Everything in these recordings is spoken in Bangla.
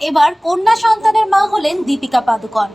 এবার কন্যা সন্তানের মা হলেন দীপিকা পাদুকন।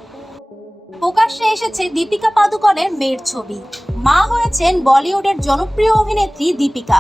প্রকাশ্যে এসেছে দীপিকা পাদুকণের মেয়ের ছবি। মা হয়েছেন বলিউডের জনপ্রিয় অভিনেত্রী দীপিকা।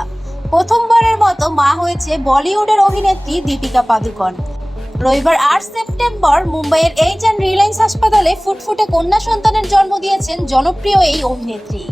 প্রথমবারের মতো মা হয়েছে বলিউডের অভিনেত্রী দীপিকা পাদুকন। রবিবার আট সেপ্টেম্বর মুম্বাইয়ের এইচ অ্যান্ড রিলায়েন্স হাসপাতালে ফুটফুটে কন্যা সন্তানের জন্ম দিয়েছেন জনপ্রিয় এই অভিনেত্রী।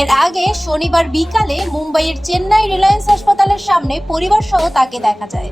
এর আগে শনিবার বিকালে মুম্বাইয়ের চেন্নাই রিলায়েন্স হাসপাতালের সামনে পরিবার সহ তাকে দেখা যায়।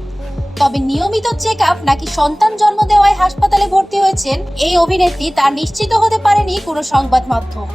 তবে নিয়মিত চেক আপ নাকি সন্তান জন্ম দেওয়ায় হাসপাতালে ভর্তি হয়েছেন এই অভিনেত্রী তা নিশ্চিত হতে পারেনি কোনো সংবাদ মাধ্যম।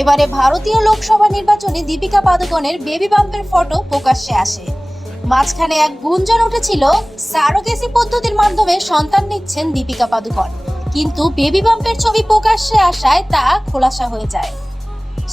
এবারে ভারতীয় লোকসভা নির্বাচনে দীপিকা পাদুকনের বেবি বাম্পের ফটো প্রকাশ্যে আসে। মাঝখানে এক গুঞ্জন উঠেছিল, সারোগেসি পদ্ধতির মাধ্যমে সন্তান নিচ্ছেন দীপিকা পাদুকণ। কিন্তু বেবি বাম্পের ছবি প্রকাশ্যে আসায় তা খোলাসা হয়ে যায়।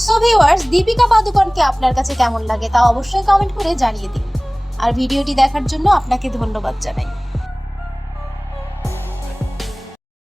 সো ভিউয়ার্স দীপিকা পাদুকণকে আপনার কাছে কেমন লাগে তা অবশ্যই কমেন্ট করে জানিয়ে দিন। আর ভিডিওটি দেখার জন্য আপনাকে ধন্যবাদ জানাই।